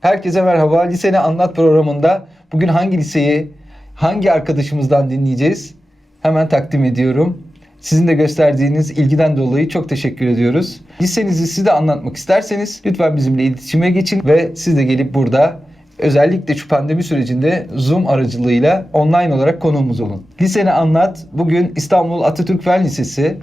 Herkese merhaba. Liseni Anlat programında bugün hangi liseyi, hangi arkadaşımızdan dinleyeceğiz? Hemen takdim ediyorum. Sizin de gösterdiğiniz ilgiden dolayı çok teşekkür ediyoruz. Lisenizi siz de anlatmak isterseniz lütfen bizimle iletişime geçin ve siz de gelip burada özellikle şu pandemi sürecinde Zoom aracılığıyla online olarak konuğumuz olun. Liseni Anlat bugün İstanbul Atatürk Fen Lisesi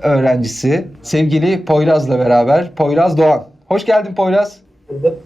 öğrencisi sevgili Poyraz'la beraber. Poyraz Doğan. Hoş geldin Poyraz. Bulduk.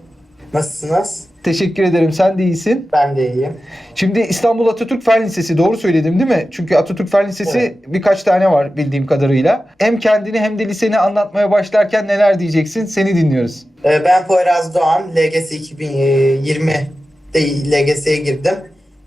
Nasılsınız? Teşekkür ederim. Sen de iyisin. Ben de iyiyim. Şimdi İstanbul Atatürk Fen Lisesi doğru söyledim değil mi? Çünkü Atatürk Fen Lisesi Evet. birkaç tane var bildiğim kadarıyla. Hem kendini hem de liseni anlatmaya başlarken neler diyeceksin? Seni dinliyoruz. Ee, Ben Poyraz Doğan. LGS 2020'de LGS'ye girdim.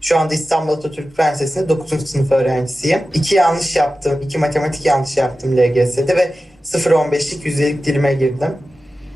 Şu anda İstanbul Atatürk Fen Lisesi'nde 9. sınıf öğrencisiyim. İki yanlış yaptım. iki matematik yanlış yaptım LGS'de ve 0-15'lik yüzdelik dilime girdim.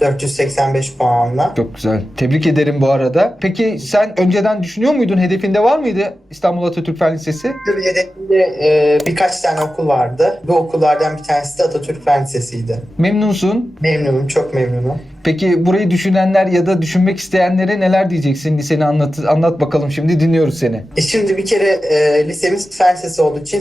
485 puanla. Çok güzel. Tebrik ederim bu arada. Peki sen önceden düşünüyor muydun? Hedefinde var mıydı İstanbul Atatürk Fen Lisesi? Tabii hedefimde e, birkaç tane okul vardı. Bu okullardan bir tanesi de Atatürk Fen Lisesi'ydi. Memnunsun. Memnunum, çok memnunum. Peki burayı düşünenler ya da düşünmek isteyenlere neler diyeceksin? Liseni anlat, anlat bakalım şimdi dinliyoruz seni. E şimdi bir kere e, lisemiz fen lisesi olduğu için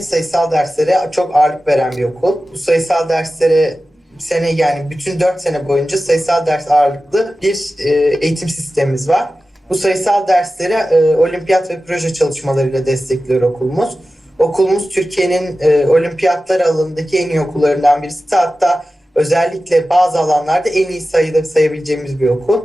sayısal derslere çok ağırlık veren bir okul. Bu sayısal derslere sene yani bütün 4 sene boyunca sayısal ders ağırlıklı bir e, eğitim sistemimiz var. Bu sayısal dersleri e, olimpiyat ve proje çalışmalarıyla destekliyor okulumuz. Okulumuz Türkiye'nin e, olimpiyatlar alanındaki en iyi okullarından birisi. Hatta özellikle bazı alanlarda en iyi sayıda sayabileceğimiz bir okul.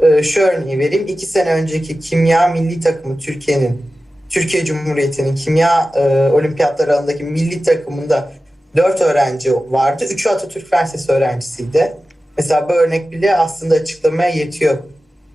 E, şu örneği vereyim. İki sene önceki kimya milli takımı Türkiye'nin Türkiye Cumhuriyeti'nin kimya e, olimpiyatları alanındaki milli takımında 4 öğrenci vardı. 3'ü Atatürk Fen öğrencisiydi. Mesela bu örnek bile aslında açıklamaya yetiyor.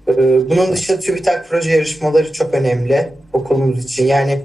E, bunun dışında TÜBİTAK proje yarışmaları çok önemli okulumuz için. Yani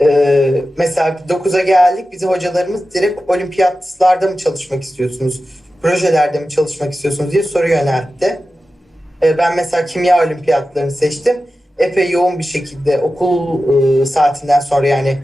e, mesela 9'a geldik. Bizi hocalarımız direkt olimpiyatlarda mı çalışmak istiyorsunuz? Projelerde mi çalışmak istiyorsunuz diye soru yöneltti. E, ben mesela kimya olimpiyatlarını seçtim. Epey yoğun bir şekilde okul e, saatinden sonra yani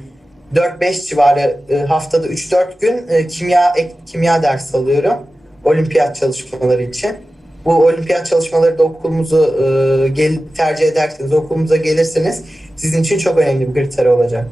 4-5 civarı e, haftada 3-4 gün e, kimya kimya dersi alıyorum. Olimpiyat çalışmaları için. Bu olimpiyat çalışmaları da okulumuzu e, gel, tercih ederseniz, okulumuza gelirseniz sizin için çok önemli bir kriter olacak.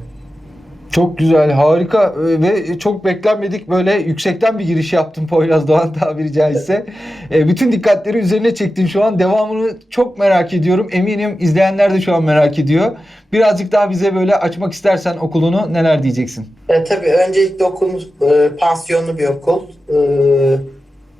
Çok güzel, harika e, ve çok beklenmedik böyle yüksekten bir giriş yaptın Poyraz Doğan tabiri caizse. E, Bütün dikkatleri üzerine çektin şu an. Devamını çok merak ediyorum. Eminim izleyenler de şu an merak ediyor. Birazcık daha bize böyle açmak istersen okulunu neler diyeceksin? E, tabii öncelikle okulumuz e, pansiyonlu bir okul. E,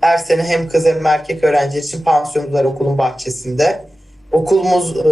her sene hem kız hem erkek öğrenciler için pansiyonumuz var okulun bahçesinde. Okulumuz e,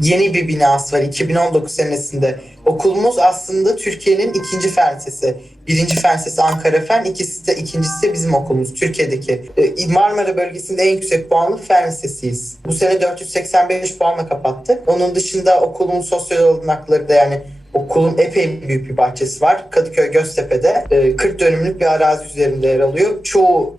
yeni bir binası var 2019 senesinde. Okulumuz aslında Türkiye'nin ikinci fen lisesi. Birinci fen lisesi Ankara Fen, ikisi de, ikincisi de bizim okulumuz Türkiye'deki. E, Marmara bölgesinde en yüksek puanlı fen lisesiyiz. Bu sene 485 puanla kapattık. Onun dışında okulun sosyal olanakları da yani Okulun epey büyük bir bahçesi var. Kadıköy Göztepe'de. Ee, 40 dönümlük bir arazi üzerinde yer alıyor. Çoğu,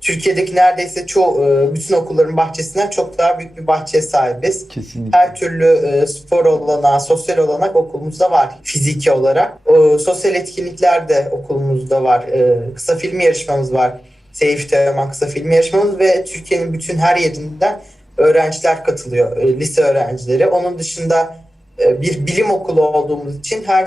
Türkiye'deki neredeyse çoğu, e, bütün okulların bahçesinden çok daha büyük bir bahçeye sahibiz. Kesinlikle. Her türlü e, spor olanağı, sosyal olanak okulumuzda var fiziki olarak. Sosyal etkinlikler de okulumuzda var. E, kısa film yarışmamız var. Seyif Teoman kısa film yarışmamız ve Türkiye'nin bütün her yerinden öğrenciler katılıyor. e, lise öğrencileri. Onun dışında e, bir bilim okulu olduğumuz için her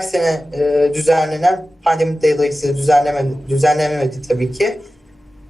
sene e, düzenlenen pandemi dolayısıyla düzenlemedi, düzenlenemedi tabii ki.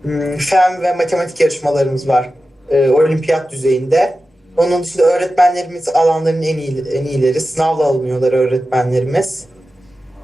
Hmm, Fen ve matematik yarışmalarımız var e, olimpiyat düzeyinde. Onun dışında öğretmenlerimiz alanların en iyi en iyileri. Sınavla alınıyorlar öğretmenlerimiz.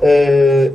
E,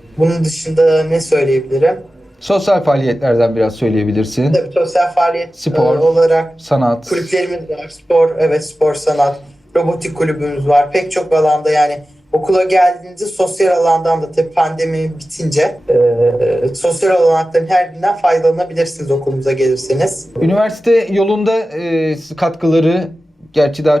bunun dışında ne söyleyebilirim? Sosyal faaliyetlerden biraz söyleyebilirsin. Tabii sosyal faaliyet Spor. e, olarak Sanat. kulüplerimiz var. Spor, evet spor, sanat, robotik kulübümüz var. Pek çok alanda yani okula geldiğinizde sosyal alandan da tabii pandemi bitince e, sosyal olanakların her birinden faydalanabilirsiniz okulumuza gelirseniz. Üniversite yolunda e, katkıları gerçi daha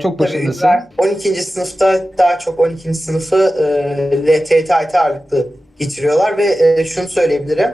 çok başındasın. üniversite- 12. sınıfta daha çok 12. sınıfı e, LTT ağırlıklı geçiriyorlar ve e, şunu söyleyebilirim.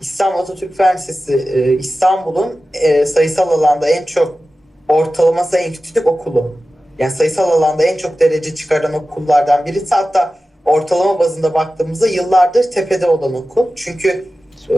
İstanbul Atatürk Fen Lisesi e, İstanbul'un e, sayısal alanda en çok ortalaması en yüksek okulu. Yani sayısal alanda en çok derece çıkaran okullardan birisi. Hatta ortalama bazında baktığımızda yıllardır tepede olan okul. Çünkü e,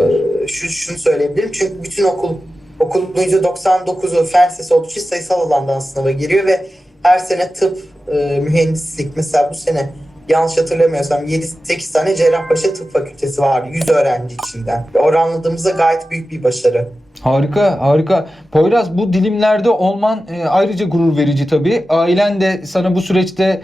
şu şunu söyleyebilirim. Çünkü bütün okul okulun %99'u fen lisesi olduğu için sayısal alandan sınava giriyor ve her sene tıp, e, mühendislik mesela bu sene yanlış hatırlamıyorsam 7-8 tane Cerrahpaşa Tıp Fakültesi var 100 öğrenci içinden. Oranladığımızda gayet büyük bir başarı. Harika, harika. Poyraz bu dilimlerde olman e, ayrıca gurur verici tabii. Ailen de sana bu süreçte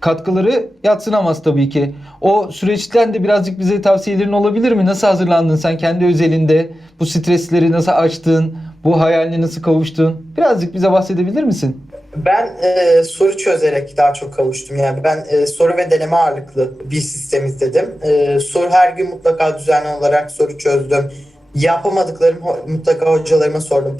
katkıları yatsınamaz tabii ki. O süreçten de birazcık bize tavsiyelerin olabilir mi? Nasıl hazırlandın sen kendi özelinde? Bu stresleri nasıl aştın? Bu hayaline nasıl kavuştun? Birazcık bize bahsedebilir misin? Ben e, soru çözerek daha çok kavuştum. Yani ben e, soru ve deneme ağırlıklı bir sistem izledim. E, soru her gün mutlaka düzenli olarak soru çözdüm. Yapamadıklarımı mutlaka hocalarıma sordum.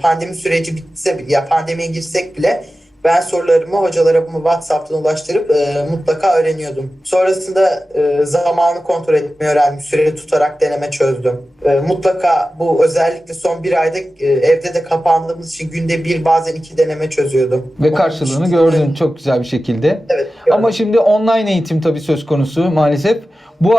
Pandemi süreci bitse ya pandemiye girsek bile ben sorularımı hocalara WhatsApp'tan ulaştırıp e, mutlaka öğreniyordum. Sonrasında e, zamanı kontrol etmeyi öğrendim. Süre tutarak deneme çözdüm. E, mutlaka bu özellikle son bir ayda e, evde de kapandığımız için günde bir bazen iki deneme çözüyordum. Ve karşılığını gördün çok güzel bir şekilde. Evet. Ama şimdi online eğitim tabii söz konusu maalesef. Bu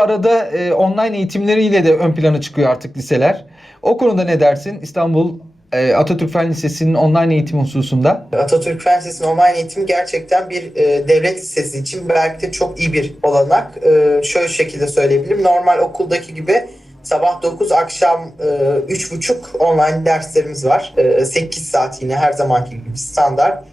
arada e, online eğitimleriyle de ön plana çıkıyor artık liseler. O konuda ne dersin? İstanbul Atatürk Fen Lisesi'nin online eğitim hususunda. Atatürk Fen Lisesi'nin online eğitimi gerçekten bir e, devlet lisesi için belki de çok iyi bir olanak. E, şöyle şekilde söyleyebilirim. Normal okuldaki gibi sabah 9 akşam e, 3.30 online derslerimiz var. E, 8 saat yine her zamanki gibi standart.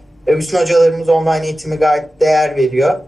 E, bütün hocalarımız online eğitimi gayet değer veriyor.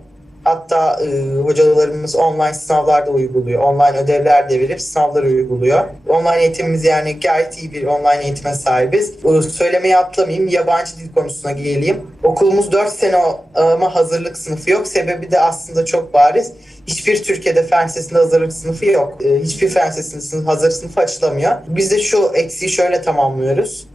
Hatta e, hocalarımız online sınavlarda uyguluyor. Online ödevler de verip sınavları uyguluyor. Online eğitimimiz yani gayet iyi bir online eğitime sahibiz. Bu söylemeyi atlamayayım. Yabancı dil konusuna geleyim. Okulumuz 4 sene ama hazırlık sınıfı yok. Sebebi de aslında çok bariz. Hiçbir Türkiye'de fen lisesinde hazırlık sınıfı yok. E, hiçbir fen lisesinde sınıf, hazır sınıfı açılamıyor. Biz de şu eksiği şöyle tamamlıyoruz.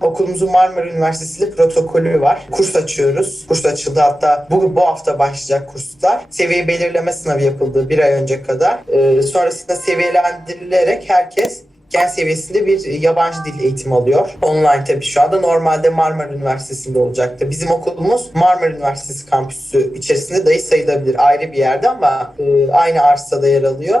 Okulumuzun Marmara Üniversitesi'yle protokolü var. Kurs açıyoruz. Kurs açıldı hatta bu, bu hafta başlayacak kurslar. Seviye belirleme sınavı yapıldı bir ay önce kadar. E, sonrasında seviyelendirilerek herkes gen seviyesinde bir yabancı dil eğitimi alıyor. Online tabii şu anda. Normalde Marmara Üniversitesi'nde olacaktı. Bizim okulumuz Marmara Üniversitesi kampüsü içerisinde dahi sayılabilir. Ayrı bir yerde ama e, aynı arsada yer alıyor.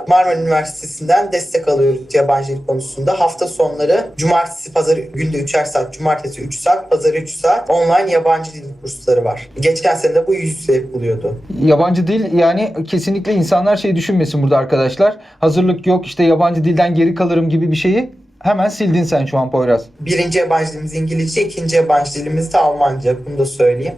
Marmara Üniversitesi'nden destek alıyoruz yabancı dil konusunda. Hafta sonları cumartesi, pazarı günde 3'er saat, cumartesi 3 saat, pazarı 3 saat online yabancı dil kursları var. Geçen sene de bu yüz yüze yapılıyordu. Yabancı dil yani kesinlikle insanlar şey düşünmesin burada arkadaşlar. Hazırlık yok işte yabancı dilden geri kalırım gibi bir şeyi hemen sildin sen şu an Poyraz. Birinci yabancı dilimiz İngilizce, ikinci yabancı dilimiz de Almanca. Bunu da söyleyeyim.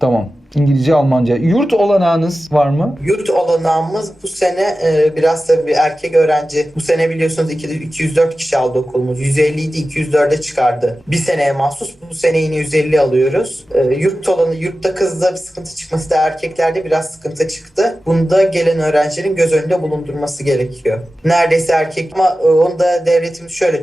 Tamam. İngilizce, Almanca. Yurt olanağınız var mı? Yurt olanağımız bu sene e, biraz da bir erkek öğrenci. Bu sene biliyorsunuz iki- 204 kişi aldı okulumuz. 150 idi 204'e çıkardı. Bir seneye mahsus. Bu sene yine 150 alıyoruz. E, yurt olanı, yurtta kızda bir sıkıntı çıkması da erkeklerde biraz sıkıntı çıktı. Bunu da gelen öğrencilerin göz önünde bulundurması gerekiyor. Neredeyse erkek ama e, onu da devletimiz şöyle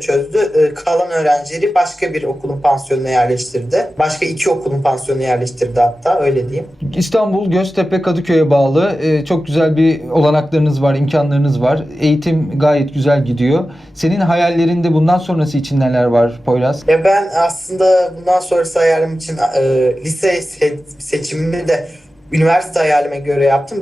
çözdü. E, kalan öğrencileri başka bir okulun pansiyonuna yerleştirdi. Başka iki okulun pansiyonuna yerleştirdi hatta öyle diyeyim. İstanbul, Göztepe, Kadıköy'e bağlı. Ee, çok güzel bir olanaklarınız var, imkanlarınız var. Eğitim gayet güzel gidiyor. Senin hayallerinde bundan sonrası için neler var Poyraz? Ya ben aslında bundan sonrası hayalim için e, lise se- seçimimi de üniversite hayalime göre yaptım.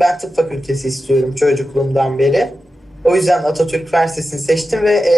Ben tıp fakültesi istiyorum çocukluğumdan beri. O yüzden Atatürk Üniversitesi'ni seçtim ve e,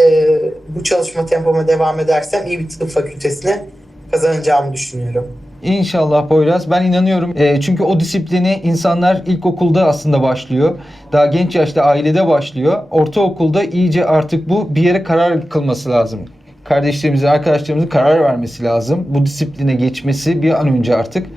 bu çalışma tempoma devam edersem iyi bir tıp fakültesine kazanacağımı düşünüyorum. İnşallah Poyraz. Ben inanıyorum. Ee, çünkü o disiplini insanlar ilkokulda aslında başlıyor. Daha genç yaşta ailede başlıyor. Ortaokulda iyice artık bu bir yere karar kılması lazım. Kardeşlerimizin, arkadaşlarımızın karar vermesi lazım. Bu disipline geçmesi bir an önce artık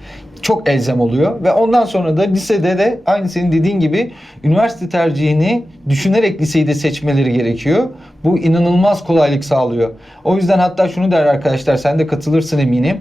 çok elzem oluyor ve ondan sonra da lisede de aynı senin dediğin gibi üniversite tercihini düşünerek liseyi de seçmeleri gerekiyor. Bu inanılmaz kolaylık sağlıyor. O yüzden hatta şunu der arkadaşlar sen de katılırsın eminim.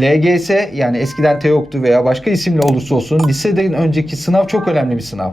LGS yani eskiden TEOK'tu veya başka isimle olursa olsun liseden önceki sınav çok önemli bir sınav.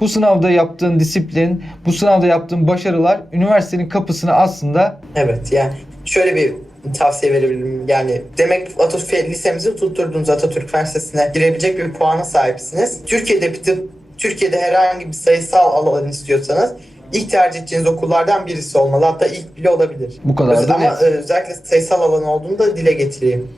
Bu sınavda yaptığın disiplin, bu sınavda yaptığın başarılar üniversitenin kapısını aslında Evet yani şöyle bir tavsiye verebilirim. Yani demek Atatürk lisemizi tutturduğunuz Atatürk Fen Lisesi'ne girebilecek bir puana sahipsiniz. Türkiye'de bir tıp, Türkiye'de herhangi bir sayısal alan istiyorsanız ilk tercih edeceğiniz okullardan birisi olmalı. Hatta ilk bile olabilir. bu kadar da Ama net. e, özellikle sayısal alan olduğunu da dile getireyim.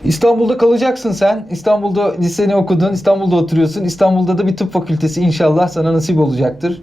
İstanbul'da kalacaksın sen. İstanbul'da liseni okudun, İstanbul'da oturuyorsun. İstanbul'da da bir tıp fakültesi inşallah sana nasip olacaktır.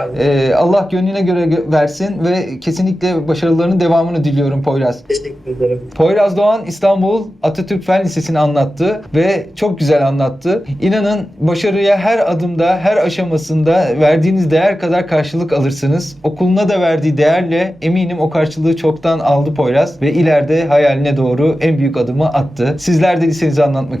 Ee, Allah gönlüne göre gö- versin ve kesinlikle başarılarının devamını diliyorum Poyraz. Teşekkür ederim. Poyraz Doğan İstanbul Atatürk Fen Lisesi'ni anlattı ve çok güzel anlattı. İnanın başarıya her adımda, her aşamasında verdiğiniz değer kadar karşılık alırsınız. Okuluna da verdiği değerle eminim o karşılığı çoktan aldı Poyraz ve ileride hayaline doğru en büyük adımı attı. Sizler de lisenizi anlatmak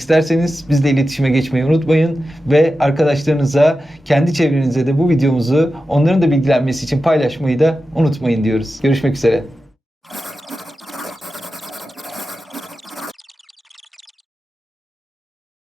isterseniz bizle iletişime geçmeyi unutmayın ve arkadaşlarınıza, kendi çevrenize de bu videomuzu onların da bilgilenmesi için paylaşmayı da unutmayın diyoruz. Görüşmek üzere.